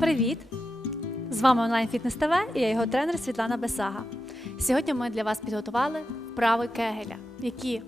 Привіт! З вами онлайн Фітнес ТВ і я його тренер Світлана Бесага. Сьогодні ми для вас підготували вправи кегеля, які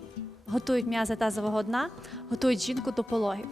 готують м'язи тазового дна, готують жінку до пологів.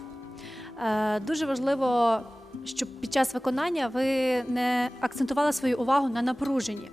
Е, Дуже важливо, щоб під час виконання ви не акцентували свою увагу на напруженні.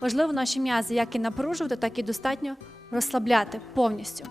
Важливо наші м'язи як і напружувати, так і достатньо розслабляти повністю.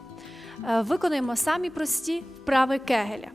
Е, Виконуємо самі прості вправи кегеля.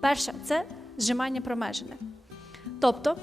Перше це зжимання промежини. Тобто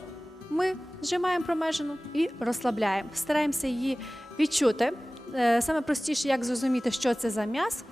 ми зжимаємо промежину і розслабляємо. Стараємося її відчути. Е, Саме простіше, як зрозуміти, що це за м'яз,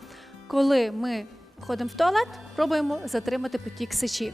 коли ми ходимо в туалет, пробуємо затримати потік сечі.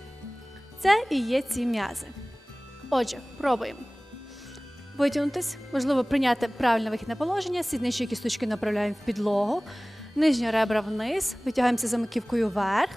Це і є ці м'язи. Отже, пробуємо. Витягнутись, можливо, прийняти правильне вихідне положення, сідничі кісточки направляємо в підлогу, нижні ребра вниз, витягаємося за маківкою вверх.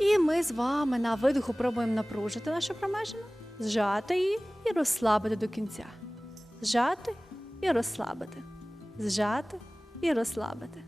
І ми з вами на видиху пробуємо напружити нашу промежину, зжати її і розслабити до кінця. Зжати і розслабити. Зжати і розслабити.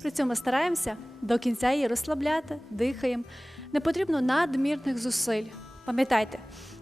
При цьому стараємося до кінця її розслабляти, дихаємо. Не потрібно надмірних зусиль. Пам'ятайте,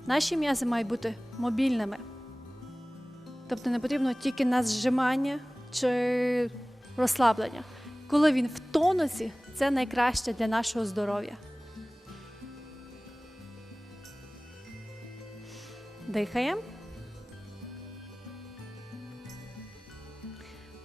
наші м'язи мають бути мобільними. Тобто не потрібно тільки на зжимання чи розслаблення. Коли він в тонусі, це найкраще для нашого здоров'я. Дихаємо.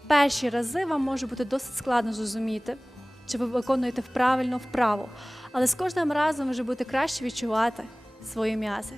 Перші рази вам може бути досить складно зрозуміти, чи ви виконуєте правильно вправу, але з кожним разом вже будете краще відчувати свої м'язи.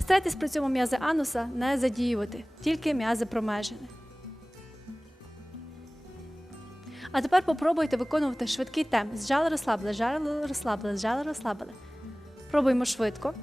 Старайтесь при цьому м'язи ануса не задіювати, тільки м'язи промежини. А тепер попробуйте виконувати швидкий темп. Зжали, розслабили, зжали, розслабили, зжали, розслабили. Пробуємо швидко.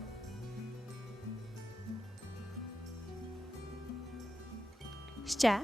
Ще.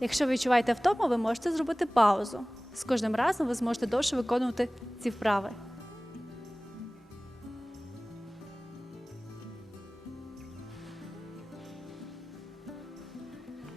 Якщо ви відчуваєте втому, ви можете зробити паузу. З кожним разом ви зможете довше виконувати ці вправи.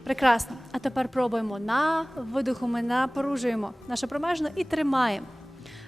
Прекрасно. А тепер пробуємо на видиху. Ми напружуємо нашу промежну і тримаємо.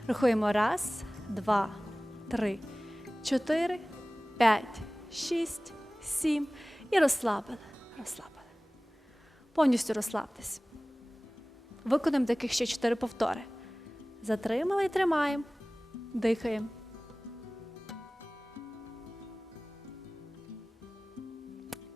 Рахуємо раз, два, три, чотири, п'ять, шість, сім. І розслабили. Розслабили. Повністю розслабтесь. Виконаємо таких ще чотири повтори. Затримали і тримаємо. Дихаємо.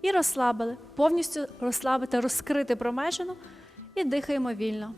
І розслабили. Повністю розслабити, розкрити промежину і дихаємо вільно.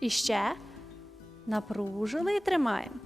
І ще напружили і тримаємо.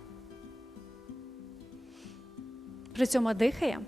При цьому дихаємо.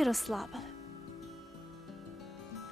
І розслабили.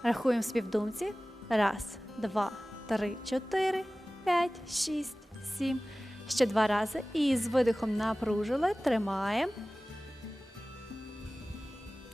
Рахуємо співдумці. Раз, два, три, чотири, п'ять, шість, сім. Ще два рази. І з видихом напружили, тримаємо.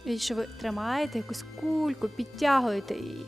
І що ви тримаєте якусь кульку, підтягуєте її.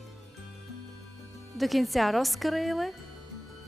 До кінця розкрили.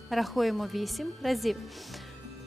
Рахуємо 8 разів.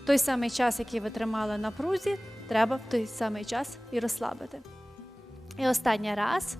Той самий час, який ви тримали на прузі, треба в той самий час і розслабити. І останній раз.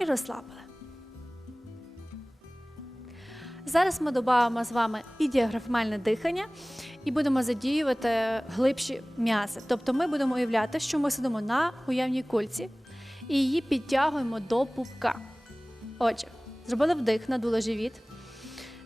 І розслабили. Зараз ми додамо з вами і діаграфмальне дихання, і будемо задіювати глибші м'язи. Тобто ми будемо уявляти, що ми сидимо на уявній кульці і її підтягуємо до пупка. Отже, зробили вдих, надули живіт.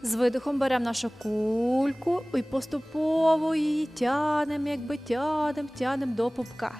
З видихом беремо нашу кульку і поступово її тянемо, якби тянемо, тянемо до пупка.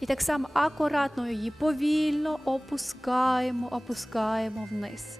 І так само акуратно її повільно опускаємо, опускаємо вниз.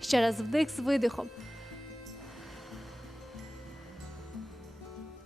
Ще раз вдих з видихом.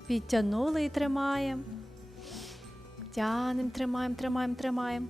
Підтягнули і тримаємо. Тянемо, тримаємо, тримаємо, тримаємо.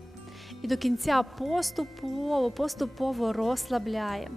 І до кінця поступово, поступово розслабляємо.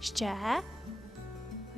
Ще.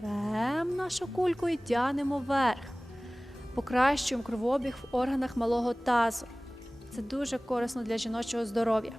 Беремо нашу кульку і тянемо вверх. Покращуємо кровообіг в органах малого тазу. Це дуже корисно для жіночого здоров'я.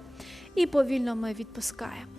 І повільно ми відпускаємо.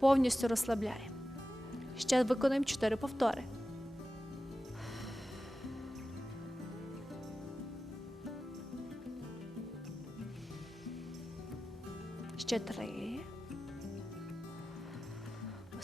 Повністю розслабляємо. Ще виконуємо 4 повтори. Ще три.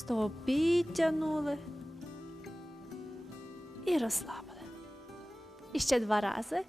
Поступово підтягнули і розслабили. І ще два рази.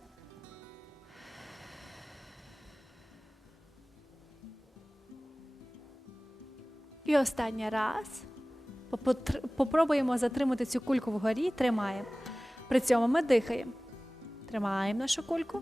І останній раз. Попробуємо затримати цю кульку вгорі, тримаємо. При цьому ми дихаємо. Тримаємо нашу кульку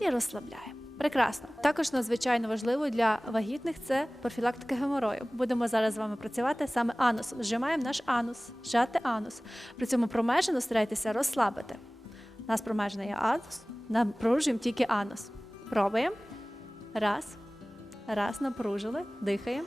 і розслабляємо. Прекрасно. Також надзвичайно важливо для вагітних це профілактика геморою. Будемо зараз з вами працювати саме анусом. Зжимаємо наш анус, зжати анус. При цьому промежину старайтеся розслабити. У нас промежений є анус, напружуємо тільки анус. Пробуємо. Раз. Раз, напружили, дихаємо.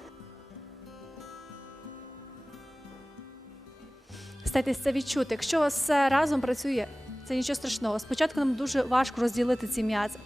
Старайтесь це відчути. Якщо у вас все разом працює, це нічого страшного. Спочатку нам дуже важко розділити ці м'язи,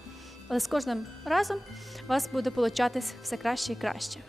але з кожним разом у вас буде получатись все краще і краще.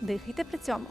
Дихайте при цьому.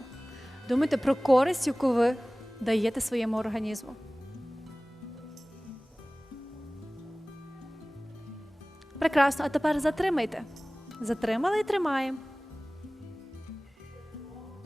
Думайте про користь, яку ви даєте своєму організму. Прекрасно, а тепер затримайте. Затримали і тримаємо.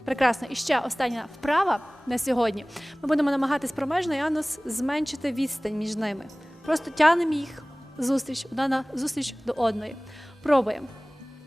Прекрасно. І ще остання вправа на сьогодні. Ми будемо намагатись промежний анус зменшити відстань між ними. Просто тягнемо їх зустріч, одна на зустріч до одної. Пробуємо.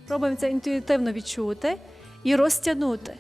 Пробуємо це інтуїтивно відчути і розтягнути.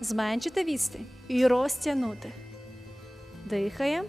Зменшити відстань і розтягнути. Дихаємо.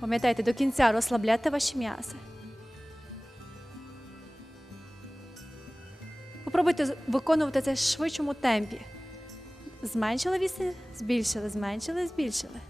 Пам'ятайте, до кінця розслабляти ваші м'язи. Попробуйте виконувати це в швидшому темпі. Зменшили відстань, збільшили, зменшили, збільшили.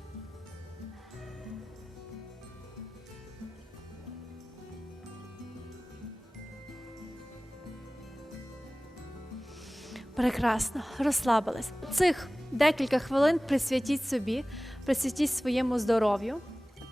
Прекрасно, розслабились. Цих декілька хвилин присвятіть собі, присвятіть своєму здоров'ю.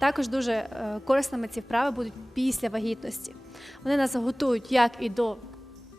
Також дуже е, корисними ці вправи будуть після вагітності. Вони нас готують як і до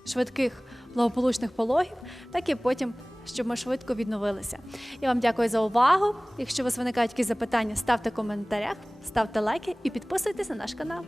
швидких благополучних пологів, так і потім, щоб ми швидко відновилися. Я вам дякую за увагу. Якщо у вас виникають якісь запитання, ставте в коментарях, ставте лайки і підписуйтесь на наш канал.